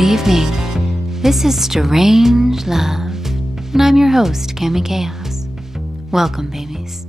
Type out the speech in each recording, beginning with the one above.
Good evening. This is Strange Love, and I'm your host, Cami Kaos. Welcome, babies.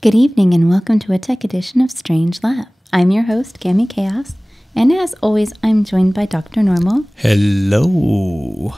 Good evening and welcome to a tech edition of Strange Love. I'm your host, Cami Kaos, and as always, I'm joined by Dr. Normal. Hello.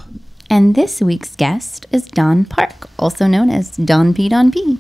And this week's guest is Don Park, also known as Don P. Don P.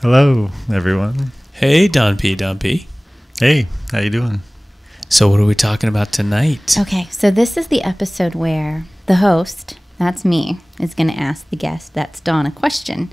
Hello, everyone. Hey, Don P. Don P. Hey, how you doing? So, what are we talking about tonight? Okay, so this is the episode where the host, that's me, is going to ask the guest, that's Don, a question.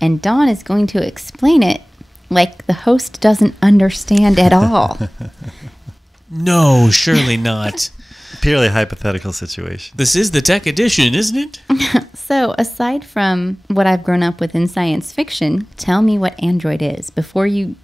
And Don is going to explain it like the host doesn't understand at all. No, surely not. Purely hypothetical situation. this is the tech edition, isn't it? so, aside from what I've grown up with in science fiction, tell me what Android is before you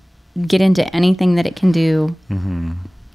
get into anything that it can do. Mm-hmm.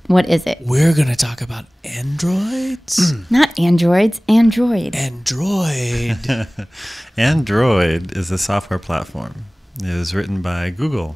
What is it? We're going to talk about androids. Mm. Not androids, Android. Android. Android is a software platform. It was written by Google.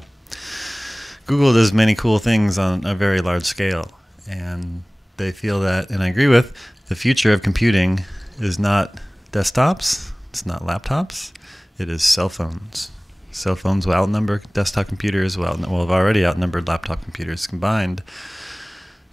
Google does many cool things on a very large scale, and they feel that, and I agree with, the future of computing is not desktops, it's not laptops, it is cell phones. Cell phones will outnumber desktop computers, well, will have already outnumbered laptop computers combined.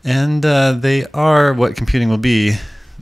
And uh, they are what computing will be.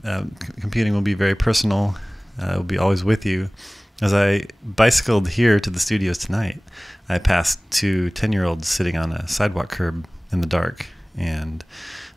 Uh, computing will be very personal. Uh, it will be always with you. As I bicycled here to the studios tonight, I passed two 10 year olds sitting on a sidewalk curb in the dark. And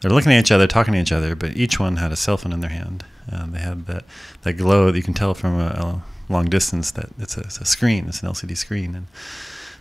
they're looking at each other, talking to each other, but each one had a cell phone in their hand. Um, they had that, that glow that you can tell from a, a long distance that it's a, it's a screen, it's an LCD screen. And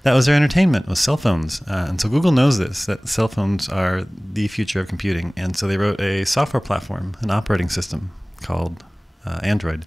that was their entertainment was cell phones. Uh, and so google knows this that cell phones are the future of computing. And so they wrote a software platform an operating system called uh, android.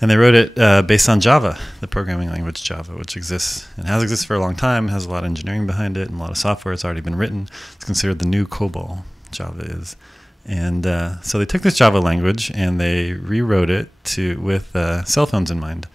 And they wrote it uh, based on java the programming language java which exists and has existed for a long time has a lot of engineering behind it and a lot of software. Has already been written. It's considered the new cobol java is. And uh, so they took this java language and they rewrote it to with uh, cell phones in mind.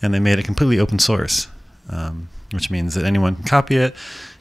And they made it completely open source. Um, which means that anyone can copy it.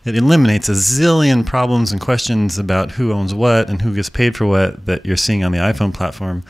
It eliminates a zillion problems and questions about who owns what and who gets paid for what that you're seeing on the iPhone platform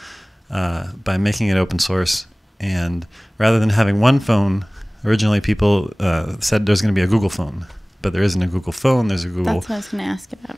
uh, by making it open source. And rather than having one phone, originally people uh, said there's going to be a Google phone, but there isn't a Google phone. There's a Google That's what I was going to ask about.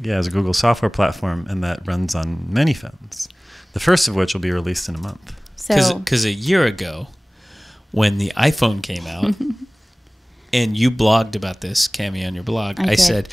yeah, there's a Google software platform, and that runs on many phones. The first of which will be released in a month. So, Because a year ago, when the iPhone came out, and you blogged about this, Cami, on your blog, I I, said,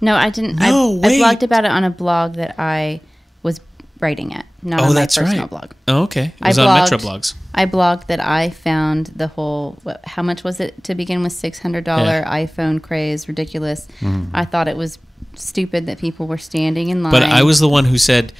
no, I didn't. No, I, I blogged about it on a blog that I was writing at, not Oh, on my that's personal right. blog. oh, okay. It I was on blogged- Metro Blogs. I blogged that I found the whole. What, how much was it to begin with? Six hundred dollar Yeah. iPhone craze, ridiculous. Mm-hmm. I thought it was stupid that people were standing in line. But I was the one who said,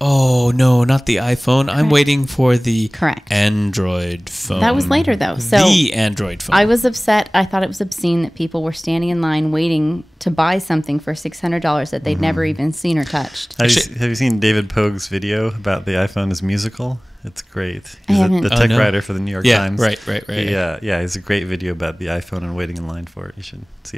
"Oh no, not the iPhone. I'm waiting for the Correct. Android phone." That was later, though, so the Android phone. I was upset. I thought it was obscene that people were standing in line waiting to buy something for six hundred dollars that they'd never mm-hmm. even seen or touched. Have, you, have you seen David Pogue's video about the iPhone as musical? It's great. I He's a- haven't. the Oh, tech no. writer for the New York Yeah, Times. right, right, right. He, uh, yeah, it's a great video about the iPhone and waiting in line for it. You should see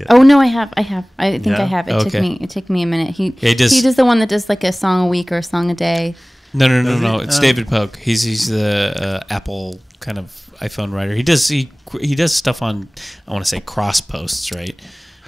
it. Oh no, I have, I have, I think Yeah? I have. It took me, it took me a minute. He Yeah, he does- he does the one that does like a song a week or a song a day. No, no, no, Does no. It's Oh. David Pogue. He's he's the uh, Apple kind of iPhone writer. He does he he does stuff on I want to say cross posts, right?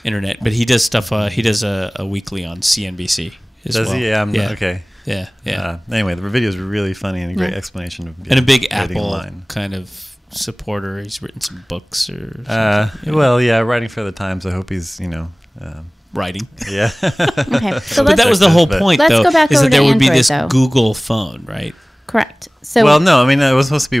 Internet, but he does stuff. Uh, he does a, a weekly on CNBC Does well. he? Yeah, I'm yeah, okay. Yeah, yeah. Uh, anyway, the video is really funny and a great Yeah. explanation of and a big Apple line. kind of supporter. He's written some books or. Uh, yeah. well, yeah, writing for the Times. I hope he's, you know, um, writing. yeah. Okay, so But let's that was the whole point, Let's though, go back is over that there to would be this though. Google phone, right? correct. So well, no, I mean, it was supposed to be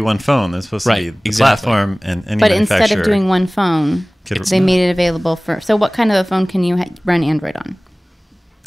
one phone. It's supposed Right, to be the exactly. platform and any but instead of doing one phone, could- they made it available for. So what kind of a phone can you ha- run Android on?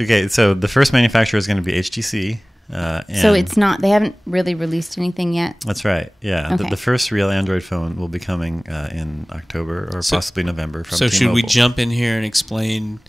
Okay, so the first manufacturer is going to be HTC. Uh, and so it's not. They haven't really released anything yet. That's right. Yeah, the, Okay. the first real Android phone will be coming uh, in October or So- possibly November. From So should we jump in here and explain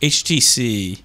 HTC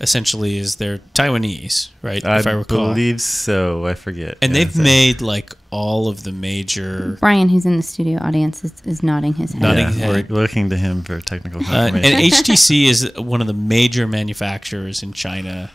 essentially is they're Taiwanese, right? I, if I recall. believe so. I forget. and Yeah, they've so- made like all of the major Brian, who's in the studio audience, is, is nodding his head. Nodding Yeah, his head. we're looking to him for technical uh, and HTC is one of the major manufacturers in China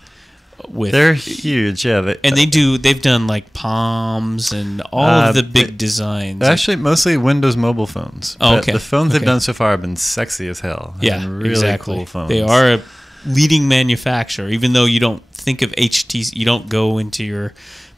with They're huge. Yeah. They, and they do they've done like palms and all Uh, of the big they- designs. Actually, mostly Windows mobile phones. Oh, okay. The phones they've done so far have been sexy as hell. Have yeah, been really exactly. cool phones. They are a leading manufacturer, even though you don't think of HTC. You don't go into your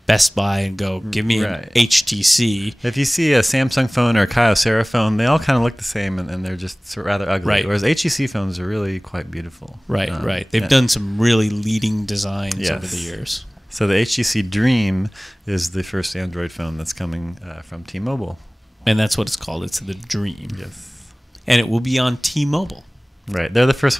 Best Buy and go, "Give me Right. an HTC." If you see a Samsung phone or a Kyocera phone, they all kind of look the same, and, and they're just rather ugly. Right. Whereas HTC phones are really quite beautiful. Right, Um, right. They've yeah. done some really leading designs over the years. So the HTC Dream is the first Android phone that's coming uh, from T-Mobile. And that's what it's called. It's the Dream. Yes. And it will be on T-Mobile. Right. They're the first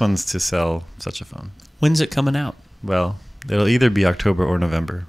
ones to sell such a phone. When's it coming out? Well, it'll either be October or November.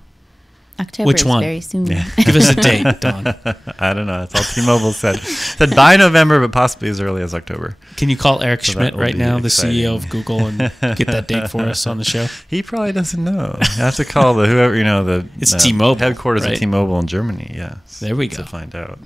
October Which is one? very soon. Yeah. Give us a date, Don. I don't know. That's all T-Mobile said. said by November, but possibly as early as October. Can you call Eric So Schmidt right be now, the. CEO of Google, and get that date for us on the show? He probably doesn't know. I have to call the whoever you know the It's uh, T-Mobile, headquarters right? of T-Mobile in Germany. Yeah. There we go To go. find out.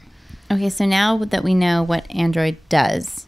Okay, so now that we know what Android does,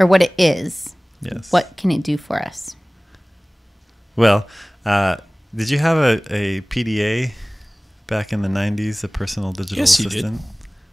or what it is, Yes. what can it do for us? Well, uh, did you have a, a PDA back in the '90s, a personal digital Yes, you did. assistant?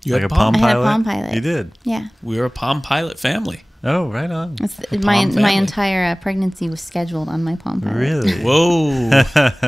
You like had a Palm. Palm I had a Pilot? Palm Pilot. You did. Yeah, We were a Palm Pilot family. Oh, right on. It's The my Palm my entire uh, pregnancy was scheduled on my Palm Pilot. Really? Whoa.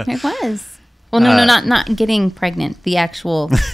It was. Well, no, no, Uh, not not getting pregnant. The actual.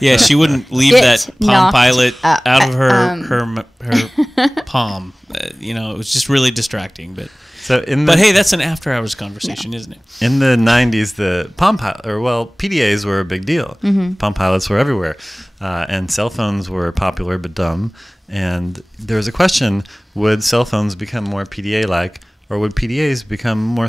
yeah, she wouldn't leave that Palm Pilot up. out of her Um. her her palm. Uh, you know, it was just really distracting. But So in the but hey, that's an after hours conversation, isn't it? in the '90s, the Palm Pilot, or well, PDAs were a big deal. Mm-hmm. Palm Pilots were everywhere, uh, and cell phones were popular but dumb. And there was a question: Would cell phones become more PDA-like, or would PDAs become more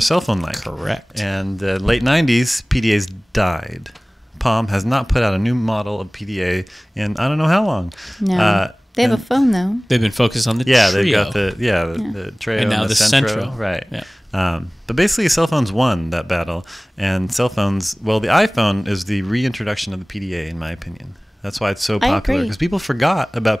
cell phone-like? Correct. And uh, late '90s, PDAs died. Palm has not put out a new model of PDA in I don't know how long. No, Uh, they have a phone though. They've been focused on the Yeah, Treo. they've got the yeah the, Yeah. the Treo and now the, the Centro, Centro. right? Yeah. Um, but basically, cell phones won that battle, and cell phones. Well, the iPhone is the reintroduction of the PDA, in my opinion. That's why it's so popular because people forgot about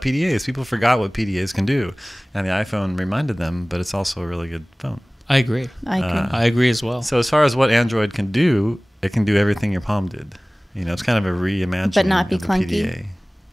PDAs. People forgot what PDAs can do, and the iPhone reminded them. But it's also a really good phone. I agree. I agree. Uh, I agree as well. So as far as what Android can do, it can do everything your Palm did. You know, it's kind of a reimagining, But not be of the clunky? PDA.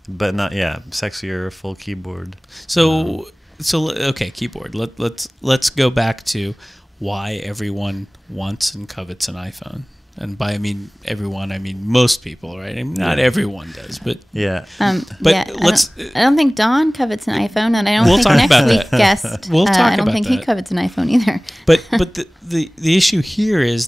But not yeah, sexier, full keyboard. So so okay, keyboard. Let let's let's go back to why everyone wants and covets an iPhone. And by I mean everyone, I mean most people, right? I mean, not Yeah. everyone does, but Yeah. Um, But yeah, I let's- don't, I don't think Don covets an iPhone, and I don't We'll think talk next about week's that. guest. We'll talk uh, talk I don't about think he covets an iPhone either. but but the, the the issue here is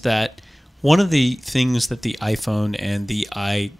that one of the things that the iPhone and the i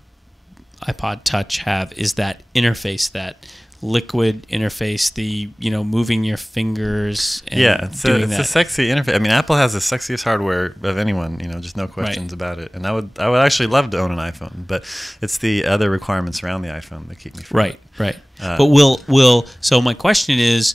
iPod Touch have is that interface, that liquid interface, the you know moving your fingers. And yeah, it's, a, it's a sexy interface. I mean, Apple has the sexiest hardware of anyone. You know, just no questions about it. And I would, I would actually love to own an iPhone, but it's the other requirements around the iPhone that keep me from Right, it. right. Uh, but will will so my question is,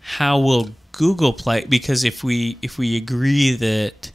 how will Google play? Because if we if we agree that,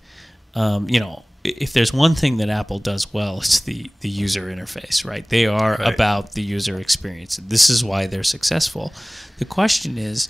um, you know, if there's one thing that Apple does well, it's the the user interface. Right? They are Right. about the user experience. This is why they're successful. The question is,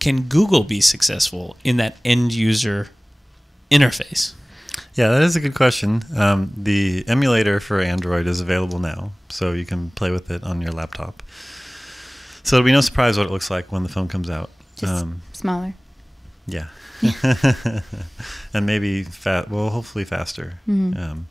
can Google be successful in that end user interface? Yeah, that is a good question. Um, the emulator for Android is available now, so you can play with it on your laptop. So it'll be no surprise what it looks like when the phone comes out. Just Um, smaller. Yeah. and maybe fat. Well, hopefully faster. Mhm. Um,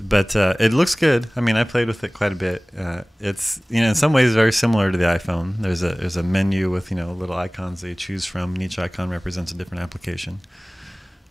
but uh, it looks good. I mean, I played with it quite a bit. Uh, it's you know in some ways very similar to the iPhone. There's a there's a menu with you know little icons that you choose from, and each icon represents a different application.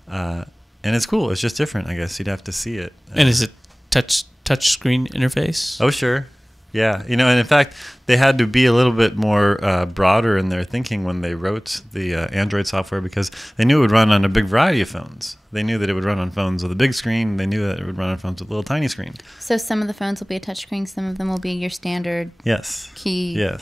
Uh, and it's cool. It's just different. I guess you'd have to see it. And is it touch touch screen interface? Oh, sure. Yeah. You know, and in fact, they had to be a little bit more uh, broader in their thinking when they wrote the uh, Android software because they knew it would run on a big variety of phones. They knew that it would run on phones with a big screen. They knew that it would run on phones with a little tiny screen. So some of the phones will be a touchscreen. Some of them will be your standard Yes. Yes.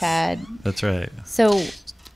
keypad. That's right. So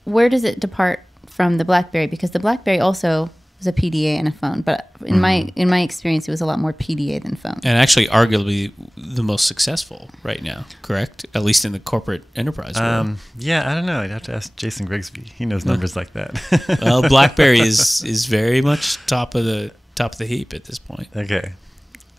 where does it depart from the BlackBerry? Because the BlackBerry also was a PDA and a phone, but in Mm-hmm. my in my experience, it was a lot more PDA than phone. and actually arguably the most successful right now, correct? At least in the corporate enterprise world. Um, yeah, I don't know. I'd have to ask Jason Grigsby. He knows numbers like that. well, BlackBerry is is very much top of the top of the heap at this point. Okay.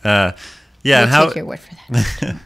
Uh, yeah, we'll and how take your word for that.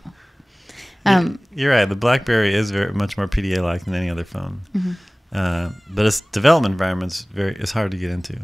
um, you're right. The BlackBerry is very much more PDA like than any other phone, Mm-hmm. uh, but its development environment's very it's hard to get into.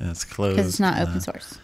And it's closed because it's not uh, open source.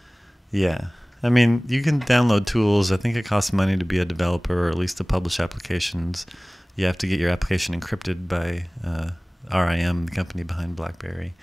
Yeah. I mean, you can download tools. I think it costs money to be a developer or at least to publish applications. You have to get your application encrypted by uh, RIM, the company behind BlackBerry,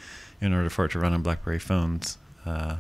in order for it to run on BlackBerry phones. Uh,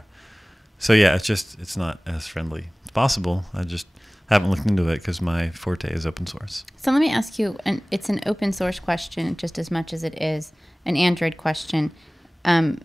so yeah, it's just it's not as friendly. It's possible. I just haven't looked into it because my forte is open source. So let me ask you, and it's an open source question just as much as it is an Android question. Um,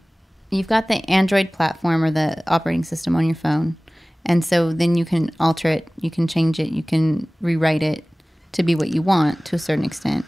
you've got the Android platform or the operating system on your phone, and so then you can alter it, you can change it, you can rewrite it to be what you want to a certain extent.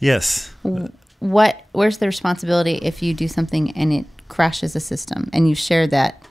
Yes. What where's the responsibility if you do something and it crashes a system and you share that?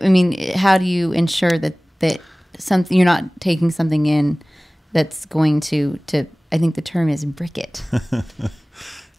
I mean, how do you ensure that that something you're not taking something in that's going to to I think the term is brick it.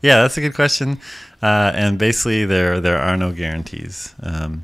Yeah, that's a good question. Uh, and basically, there there are no guarantees. Um,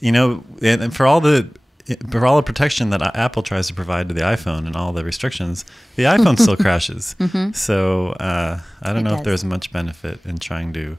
you know, and, and for all the for all the protection that Apple tries to provide to the iPhone and all the restrictions, the iPhone still crashes. So uh, I don't It know if there's much benefit in trying to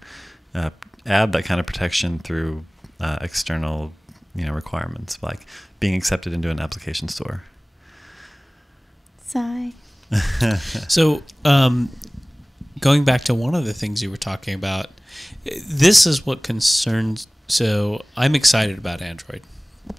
uh, add that kind of protection through uh, external, you know, requirements like being accepted into an application store. Sigh. So, um, going back to one of the things you were talking about, this is what concerns. So, I'm excited about Android.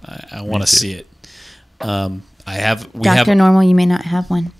I, I want to see it. Um, I have. We Doctor have. Normal, you may not have one.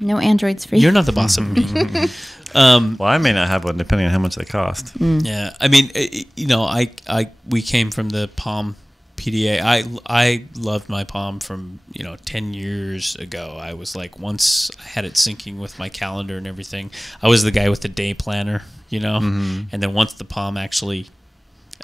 No androids for you. You're not the boss of me. um, Well, I may not have one depending on how much they cost. Yeah, I mean, i- i- you know, I, I, we came from the Palm PDA. I, I loved my Palm from you know ten years ago. I was like, once I had it syncing with my calendar and everything, I was the guy with the day planner, you know. Mm-hmm. And then once the Palm actually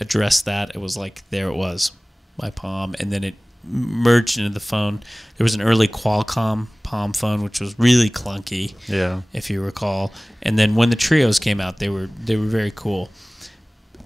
addressed that, it was like there it was, my Palm, and then it merged into the phone. There was an early Qualcomm Palm phone, which was really clunky Yeah. if you recall. And then when the Treos came out, they were they were very cool.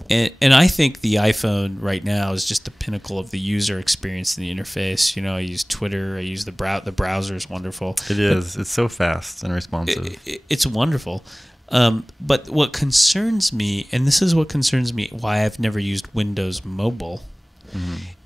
And and I think the iPhone right now is just the pinnacle of the user experience and the interface. You know, I use Twitter, I use the brow the browser is wonderful. It is. It's so fast and responsive. It- it- it's wonderful. Um, but what concerns me, and this is what concerns me, why I've never used Windows Mobile,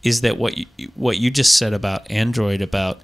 is that what you, what you just said about Android about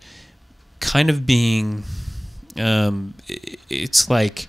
kind of being, um, it's like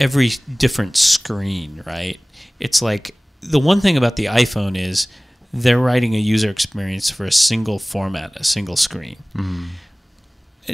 every different screen, right? It's like the one thing about the iPhone is they're writing a user experience for a single format, a single screen mm-hmm.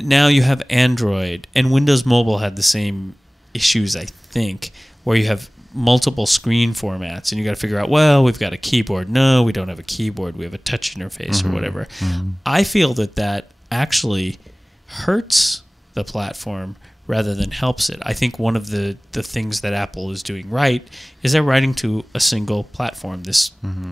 now you have Android and Windows Mobile had the same issues, I think, where you have multiple screen formats and you got to figure out, well, we've got a keyboard. No, we don't have a keyboard. We have a touch interface or mm-hmm. whatever. Mm-hmm. I feel that that actually hurts the platform rather than helps it. I think one of the, the things that Apple is doing right is they're writing to a single platform, this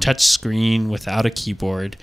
touch screen without a keyboard.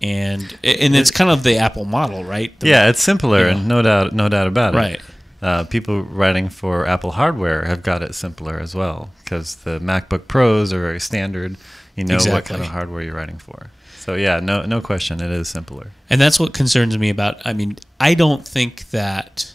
And and it's kind of the Apple model, right? The- yeah, it's simpler, you know. and no doubt, no doubt about it. Right. Uh, people writing for Apple hardware have got it simpler as well because the MacBook Pros are very standard. You know what kind of hardware you're writing for. So yeah, no, no question, it is simpler. and that's what concerns me about i mean i don't think that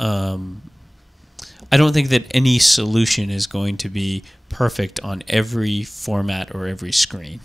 um i don't think that any solution is going to be perfect on every format or every screen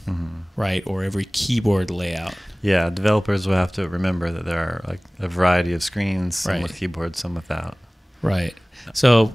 right or every keyboard layout Yeah, developers will have to remember that there are like a variety of screens, some Right. with keyboards, some without. right so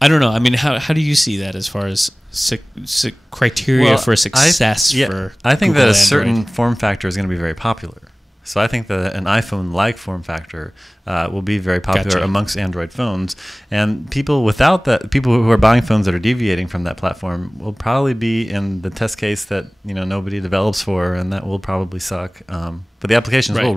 i don't know i mean how, how do you see that as far as su- su- criteria Well, for I- success yeah, for I think Google that a Android? certain form factor is going to be very popular. So I think that an iPhone-like form factor uh, will be very popular Gotcha. amongst Android phones, and people without that, people who are buying phones that are deviating from that platform, will probably be in the test case that you know nobody develops for, and that will probably suck. Um, but the applications will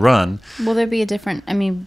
run. Will there be a different? I mean,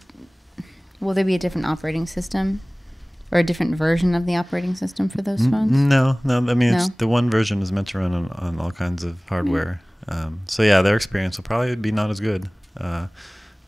will there be a different operating system, or a different version of the operating system for those phones? No, no. I mean, it's, No? the one version is meant to run on, on all kinds of hardware. Um, so yeah, their experience will probably be not as good, uh,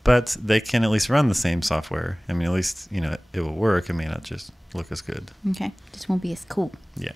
but they can at least run the same software. I mean, at least you know it will work. It may not just look as good. Okay, just won't be as cool. Yeah.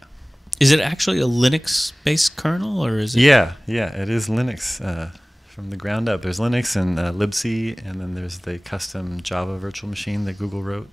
Is it actually a Linux-based kernel, or is it? Yeah, yeah, it is Linux uh, from the ground up. There's Linux and uh, libc, and then there's the custom Java virtual machine that Google wrote,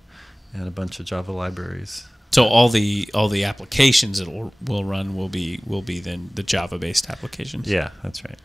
and a bunch of Java libraries. So all the all the applications it will, will run will be will be then the Java-based applications. Yeah, that's right.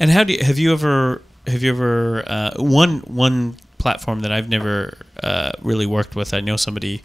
And how do you, have you ever have you ever uh, one one platform that I've never uh, really worked with? I know somebody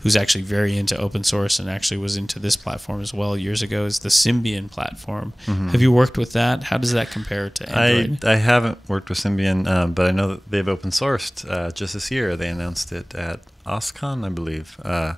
who's actually very into open source and actually was into this platform as well years ago. Is the Symbian platform? Have you worked with that? How does that compare to Android? I, I haven't worked with Symbian, um, but I know that they've open sourced uh, just this year. They announced it at OSCON, I believe. Uh,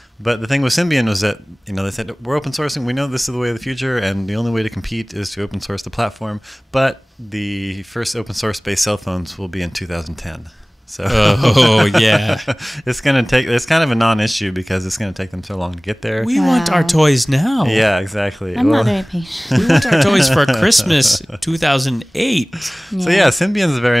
but the thing with Symbian was that you know they said we're open sourcing. We know this is the way of the future, and the only way to compete is to open source the platform. But the first open source based cell phones will be in 2010. So oh yeah, it's gonna take. It's kind of a non-issue because it's gonna take them so long to get there. we want our toys now. yeah, exactly. I'm Well- not very patient. we want our toys for Christmas 2008. So yeah, Symbian is a very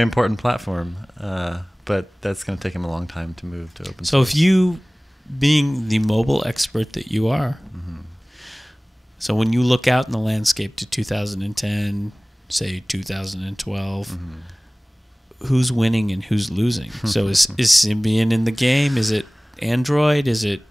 important platform, uh, but that's going to take them a long time to move to open So source. if you, being the mobile expert that you are, Mm-hmm. so when you look out in the landscape to 2010, say 2012, Mm-hmm. who's winning and who's losing? so is is Symbian in the game? Is it Android? Is it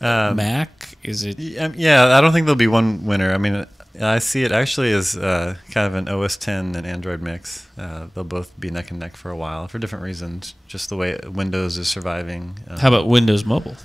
Um, Mac? Is it um, yeah, I don't think there'll be one winner. I mean, I see it actually as uh, kind of an OS 10 and Android mix. Uh, they'll both be neck and neck for a while for different reasons. Just the way Windows is surviving. Um, how about Windows Mobile?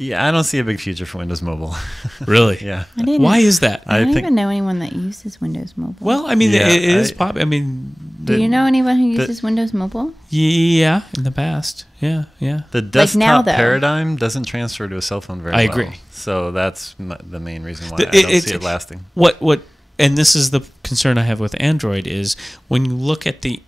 Yeah, I don't see a big future for Windows Mobile. Really? yeah. I didn't, Why is that? I I don't think- even know anyone that uses Windows Mobile. Well, I mean, Yeah, it, it is I- pop. I mean, do the- you know anyone who the- uses Windows Mobile? yeah, in the past, yeah, yeah. The desktop now, though. paradigm doesn't transfer to a cell phone very I well. agree. So that's m- the main reason why The- I it- don't it's- see it lasting. what what and this is the concern I have with Android is when you look at the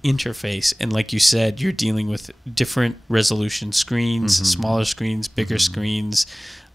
interface and like you said you're dealing with different resolution screens, Mm-hmm. smaller screens, bigger screens,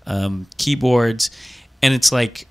um, keyboards, and it's like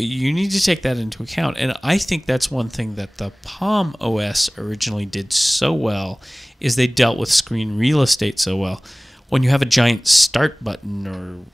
you need to take that into account. And I think that's one thing that the Palm OS originally did so well is they dealt with screen real estate so well. When you have a giant start button or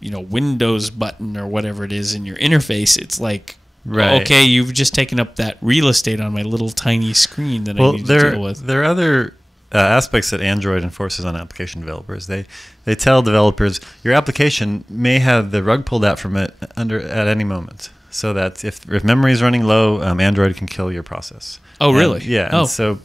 you know Windows button or whatever it is in your interface, it's like Right. okay, you've just taken up that real estate on my little tiny screen that I Well, need to there deal with. there are other uh, aspects that Android enforces on application developers. They they tell developers your application may have the rug pulled out from it under at any moment, so that if if memory is running low, um, Android can kill your process. Oh, And- really? yeah. Oh. So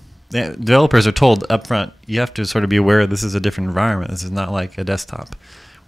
developers are told upfront you have to sort of be aware this is a different environment. This is not like a desktop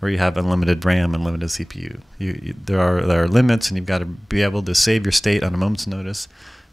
where you have unlimited RAM, unlimited CPU. You, you, there are there are limits, and you've got to be able to save your state on a moment's notice,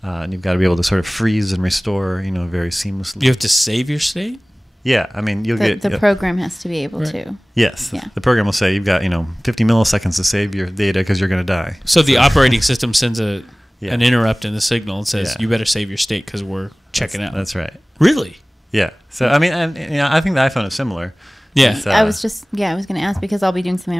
uh, and you've got to be able to sort of freeze and restore, you know, very seamlessly. you have to save your state. yeah, I mean, you'll The, get the yeah, program has to be able Right. to. yes. yeah. The program will say you've got you know 50 milliseconds to save your data because you're going to die. So the operating system sends a Yeah. an interrupt in the signal and says Yeah. you better save your state because we're checking that's, out. That's right. really? Yeah. So I mean, and, and, you know, I think the iPhone is similar. Yeah. It's, I uh, was just yeah, I was going to ask because I'll be doing something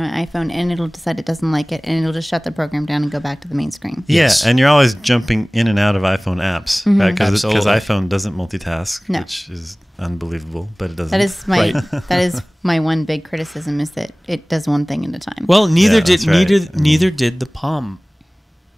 on my iPhone and it'll decide it doesn't like it and it'll just shut the program down and go back to the main screen. Yeah, Yes. and you're always jumping in and out of iPhone apps, Mm-hmm. right? Because iPhone doesn't multitask, No. which is unbelievable, but it doesn't. That is my Right. that is my one big criticism is that it does one thing at a time. Well, neither Yeah, did that's right. neither I mean- neither did the Palm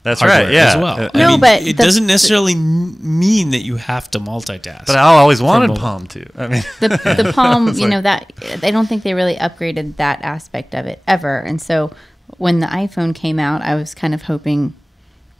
That's right. Yeah. as well. Uh, I No, mean, but it the- doesn't necessarily n- mean that you have to multitask. but I always wanted mobile. Palm to. I mean, the the Palm, you like- know that I don't think they really upgraded that aspect of it ever. And so when the iPhone came out, I was kind of hoping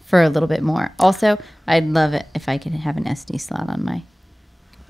for a little bit more. Also, I'd love it if I could have an SD slot on my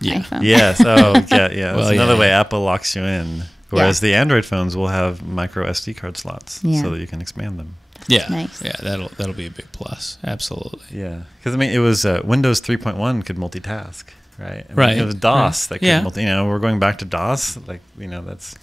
yeah. iPhone. yes. Oh, yeah, yeah. That's Well, another yeah. way Apple locks you in. Whereas the Android phones will have micro SD card slots, Yeah. so that you can expand them. Yeah. Nice. Yeah, that'll that'll be a big plus. Absolutely. Yeah, because I mean, it was uh, Windows 3.1 could multitask, right? I mean, Right, It was DOS right. that could Yeah. multi. You know, we're going back to DOS. Like, you know, that's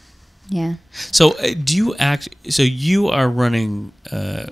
Yeah. So uh, do you act? So you are running uh,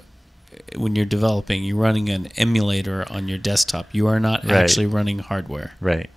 when you're developing. You're running an emulator on your desktop. You are not Right. actually running hardware. right.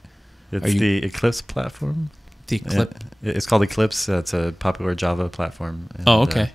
It's Are you- the Eclipse platform. The clip. Yeah, It's called Eclipse. It's a popular Java platform. And, Oh, uh, okay.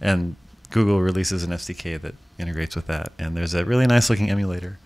and Google releases an SDK that integrates with that, and there's a really nice looking emulator.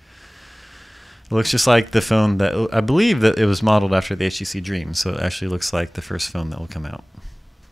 It looks just like the phone that I believe that it was modeled after the HTC Dream, so it actually looks like the first phone that will come out.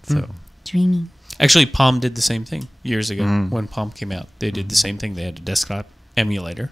So Hmm. Dreaming. Actually, Palm did the same thing years ago Mm. when Palm came out. They did the same thing. They had a desktop emulator,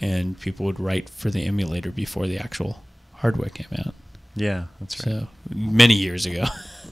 and people would write for the emulator before the actual hardware came out. Yeah, that's right. So many years ago,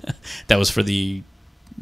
that was for the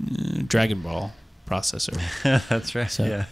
uh, DragonBall processor. that's right. So- yeah.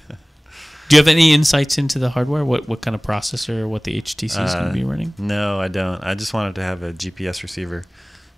Do you have any insights into the hardware? What what kind of processor? What the HTC is going Uh, to be running? No, I don't. I just wanted to have a GPS receiver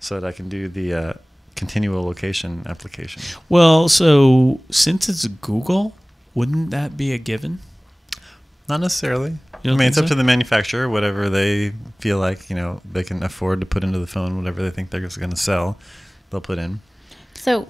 so that I can do the uh, continual location application. Well, so since it's Google, wouldn't that be a given? Not necessarily. I mean, it's think up so? to the manufacturer. Whatever they feel like, you know, they can afford to put into the phone, whatever they think they're going to sell, they'll put in. So,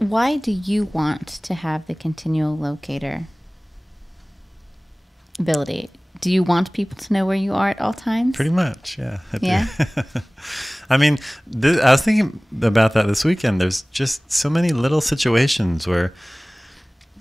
why do you want to have the continual locator ability? Do you want people to know where you are at all times? Pretty much, yeah. I do. Yeah? I mean, th- I was thinking about that this weekend. There's just so many little situations where,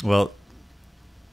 well,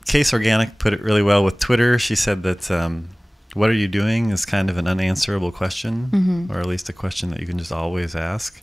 Case Organic put it really well with Twitter. She said that um, what are you doing is kind of an unanswerable question, Mhm. or at least a question that you can just always ask.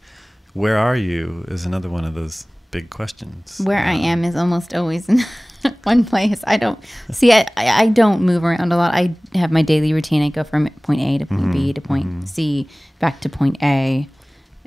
Where are you is another one of those big questions. Where I Um, am is almost always in one place. I don't see. I, I I don't move around a lot. I have my daily routine. I go from point A to point B Mhm, to point mhm. C, back to point A,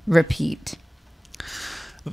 repeat.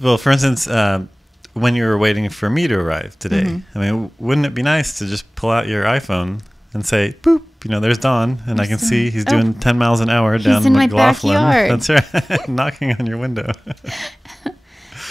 Well, for instance, um, when you were waiting for me to arrive today, Mhm. I mean, w- wouldn't it be nice to just pull out your iPhone and say, "Boop," you know, there's Don, and I can see he's Oh. doing 10 miles an hour down in my McLoughlin. That's right, knocking on your window.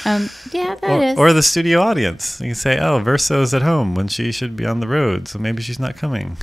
Um, yeah, that or, is. or the studio audience. You can say, "Oh, Verso's at home when she should be on the road, so maybe she's not coming."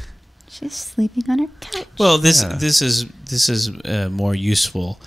She's sleeping on her couch. Well, this Yeah. this is this is uh, more useful,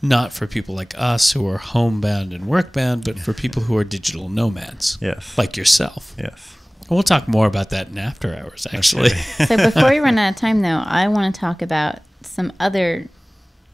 not for people like us who are homebound and workbound, but for people who are digital nomads, Yes. like yourself. yes. We'll talk more about that in after hours, actually. right. so before we run out of time, though, I want to talk about some other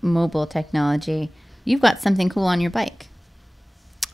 mobile technology. You've got something cool on your bike.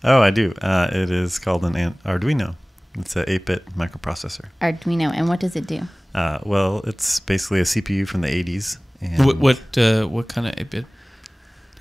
Oh, I do. Uh, it is called an An- Arduino. It's an 8-bit microprocessor. Arduino, and what does it do? Uh, well, it's basically a CPU from the 80s. And, what what uh, what kind of 8-bit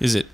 is it?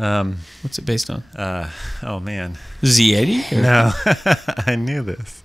Um, What's it based on? uh, oh man, Z80? No, I knew this.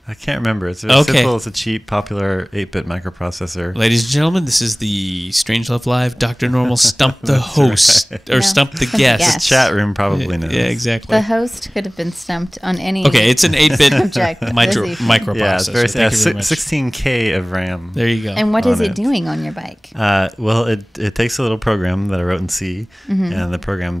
I can't remember. It's very Okay. simple. It's a cheap, popular 8-bit microprocessor. Ladies and gentlemen, this is the Strange Love Live Dr. Normal Stump the host right. or No, Stump the Stump the guest. guest. Chat room probably knows. Yeah, exactly. The host could have been stumped on any. Okay, it's an 8-bit micro, microprocessor. Yeah, it's very, Thank very 16k of RAM. There you go. And what is it it. doing on your bike? Uh, well, it, it takes a little program that I wrote in C, Mhm. and the program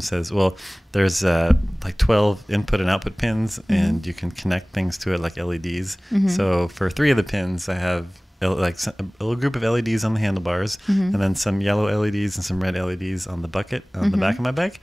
says, well, there's uh, like 12 input and output pins, Mm-hmm. and you can connect things to it like LEDs. Mhm. So for three of the pins, I have like a little group of LEDs on the handlebars, Mhm. and then some yellow LEDs and some red LEDs on the bucket on the back of my bike.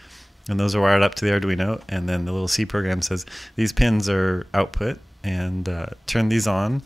And those are wired up to the Arduino, and then the little C program says these pins are output, and uh, turn these on,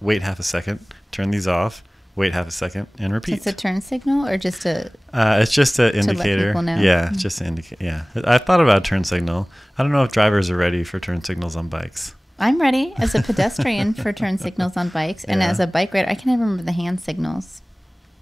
wait half a second, turn these off, wait half a second, and So repeat. it's a turn signal or just a. Uh, it's just an let indicator. Yeah, Mm. just an indicate. Yeah, I thought about turn signal. I don't know if drivers are ready for turn signals on bikes. I'm ready as a pedestrian for turn signals on bikes, and Yeah. as a bike rider, I can never remember the hand signals.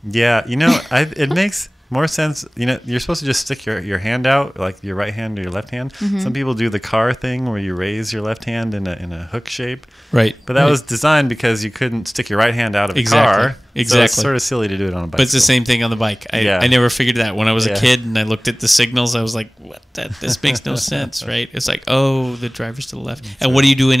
Yeah, you know, I, it makes more sense. You know, you're supposed to just stick your, your hand out, like your right hand or your left hand. Mhm. Some people do the car thing where you raise your left hand in a in a hook shape. right. But that right. was designed because you couldn't stick your right hand out of a Exactly, car. So it's sort of silly to do it on a bike. But it's the same thing on the bike. I, Yeah. I never figured that when I was Yeah. a kid and I looked at the signals. I was like, "What? That this makes no sense, right?" It's like, "Oh, the driver's to the left." and what do you do in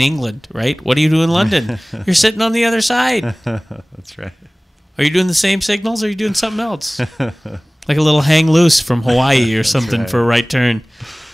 England, right? What do you do in London? You're sitting on the other side. That's right. Are you doing the same signals? Or are you doing something else? Like a little hang loose from Hawaii or something right. for a right turn.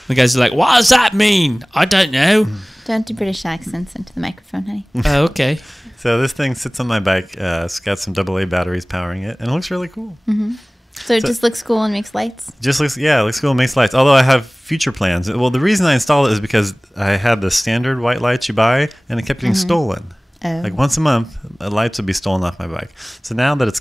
The guys are like, "What does that mean?" I don't know. Don't do British accents into the microphone, honey. Oh, okay. So this thing sits on my bike. Uh, it's got some AA batteries powering it, and it looks really cool. hmm So it So- just looks cool and makes lights. Just looks, yeah, it looks cool. And makes lights. Although I have future plans. Well, the reason I installed it is because I had the standard white lights you buy, and it kept getting Mhm. stolen. Oh. Like once a month, the lights would be stolen off my bike. So now that it's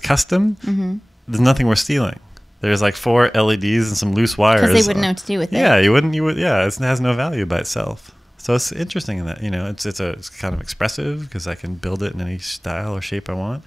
custom, hmm there's nothing we're stealing. There's like four LEDs and some loose wires. Because they wouldn't know what to do with it. Yeah, you wouldn't. You would. Yeah, it has no value by itself. So it's interesting in that you know it's it's a it's kind of expressive because I can build it in any style or shape I want,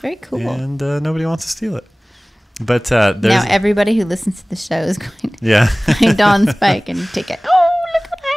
Very cool. and uh, nobody wants to steal it. But uh, there's now everybody who listens to the show is going to yeah. find Don's bike and take it. Oh,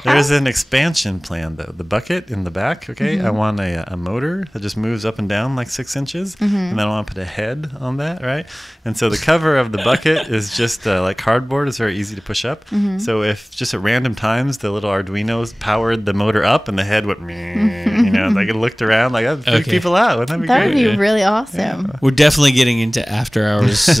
look what I There's an expansion plan though. The bucket in the back, okay. Mm-hmm. I want a, a motor that just moves up and down like six inches, Mm-hmm. and then I want to put a head on that, right? And so the cover of the bucket is just uh, like cardboard. It's very easy to push up. Mm-hmm. So if just at random times the little Arduinos powered the motor up and the head went, meh, you know, like it looked around like that freak Okay. people out. Wouldn't that be That would great? be really awesome. We're definitely getting into after hours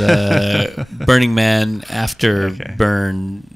uh, Burning Man after Okay. burn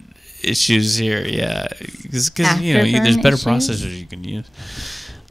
issues here. Yeah, because you know you- there's better issues? processors you can use.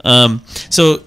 Um, so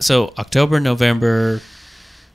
so October, November,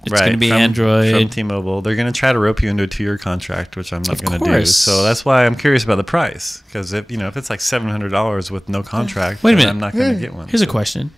it's going to be from, Android. from T-Mobile. They're going to try to rope you into a two-year contract, which I'm not going to do. So that's why I'm curious about the price, because if you know if it's like seven hundred dollars with no contract, Wait a minute. I'm not going to get one. Here's a question: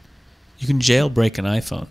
You can jailbreak an iPhone.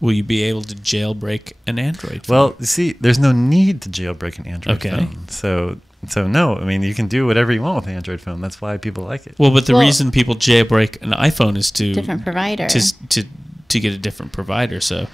Will you be able to jailbreak an Android? Phone? Well, you see, there's no need to jailbreak an Android Okay. phone. So, so no, I mean you can do whatever you want with an Android phone. That's why people like it. well, but the Well- reason people jailbreak an iPhone is to Different provider. to to to get a different provider. So,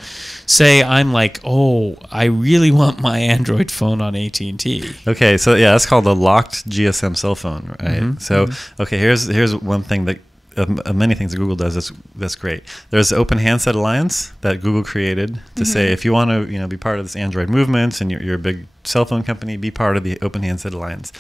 say I'm like, oh, I really want my Android phone on AT and T. Okay, so yeah, that's called a locked GSM cell phone, right? Mhm, So, okay, here's here's one thing that of, of many things that Google does that's that's great. There's the Open Handset Alliance that Google created to say mm-hmm. if you want to you know be part of this Android movement and you're, you're a big cell phone company, be part of the Open Handset Alliance.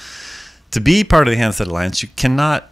To be part of the Handset Alliance, you cannot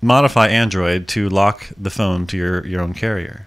modify Android to lock the phone to your, your own carrier.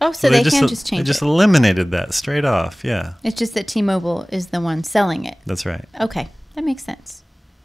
oh, so, they, can el- just they just it. eliminated that straight off. Yeah, It's just that T-Mobile is the one selling it. that's right. Okay, that makes sense.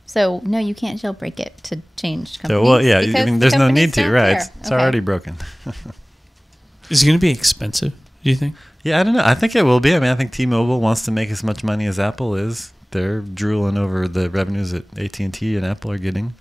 So no, you can't jailbreak it to change companies. So well, yeah, I mean, there's no need to, right? care. It's, it's Okay. already broken. Is it going to be expensive? Do you think? Yeah, I don't know. I think it will be. I mean, I think T-Mobile wants to make as much money as Apple is. They're drooling over the revenues that AT and T and Apple are getting.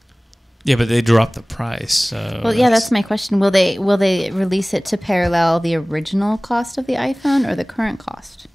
Yeah, but they dropped the price. So Well, yeah, that's my question. Will they will they release it to parallel the original cost of the iPhone or the current cost?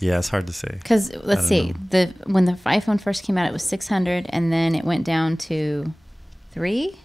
Yeah, it's hard to say. Because let's see, know. the when the iPhone first came out, it was six hundred, and then it went down to three,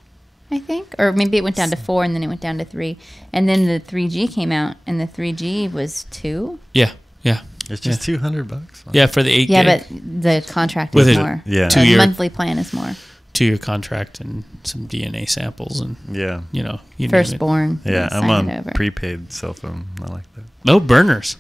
I think, or maybe it went down to four, and then it went down to three, and then the three G came out, and the three G was two. yeah, yeah, It's just two hundred bucks. yeah. For the eight Yeah, gig, but the contract With is a- more. yeah. two the year- monthly plan is more. two year contract and some DNA samples and yeah, you know you. Firstborn. yeah. I'm on prepaid cell phone. I like that. No burners.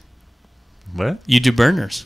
What? You do burners.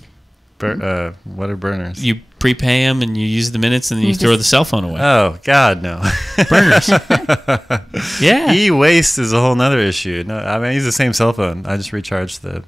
Bur- uh, what are burners? You prepay them and you use the minutes and then you, You throw just- the cell phone away. oh God, no. Burners. yeah. E-waste is a whole nother issue. No, I mean I use the same cell phone. I just recharge the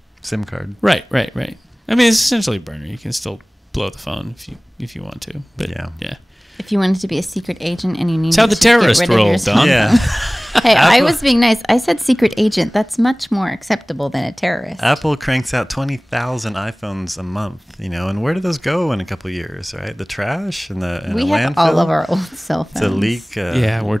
SIM card. Right, right, right. I mean, it's essentially a burner. You can still blow the phone if you if you want to. But Yeah. yeah. If you wanted to be a secret agent and you need It's how the terrorists roll, Don. Yeah. Hey, I was being nice. I said secret agent. That's much more acceptable than a terrorist. Apple cranks out 20,000 iPhones a month, you know, and where do those go in a couple of years, right? The trash and the and we have landfill? all of our old cell phones. to leak uh, Yeah, we're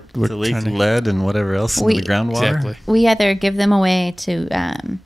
we're to leak to, lead and whatever else into We- the groundwater. exactly. We either give them away to um,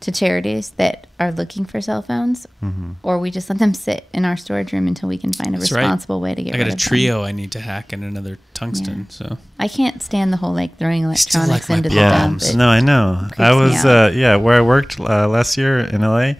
to charities that are looking for cell phones, Mm-hmm. or we just let them sit in our storage room until we can find a That's right. responsible way to get I rid got a of them. Treo I need to hack and another tungsten. So I can't stand the whole like throwing electronics like into the Yeah, dump. It- no, I know. I was, uh, yeah, where I worked uh, last year in LA.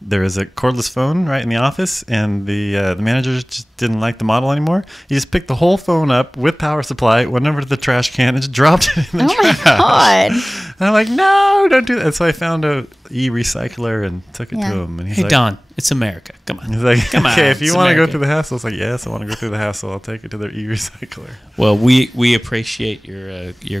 There was a cordless phone right in the office, and the uh, the manager just didn't like the model anymore. He just picked the whole phone up with power supply, went over to the trash can, and just dropped it in the oh my god! And I'm like, no, don't do that. So I found a e recycler and took it Yeah. to him, and he's hey like, Don, it's America. Come on. He's like, Come on, okay, if you want to go through the hassle, it's like, yes, I want to go through the hassle. I'll take it to their e-recycler. Well, we we appreciate your uh, your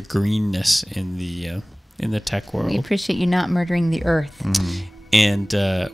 greenness in the uh, in the tech world, We appreciate you not murdering the earth. Mm. and uh,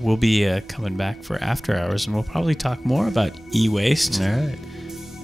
we'll be uh, coming back for after hours, and we'll probably talk more about e-waste All right.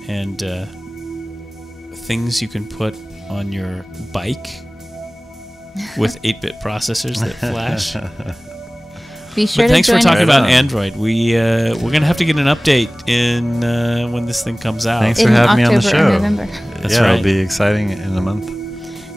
and uh, things you can put on your bike with 8-bit processors that flash. Be sure but to thanks for talking us. about on. Android. We uh, we're gonna have to get an update in uh, when this thing comes out. Thanks in for having me on the October or show. November. That's yeah, right. it'll be exciting in a month.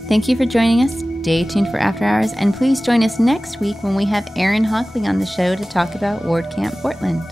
Thank you for joining us. Stay tuned for After Hours, and please join us next week when we have Aaron Hockley on the show to talk about WordCamp Portland.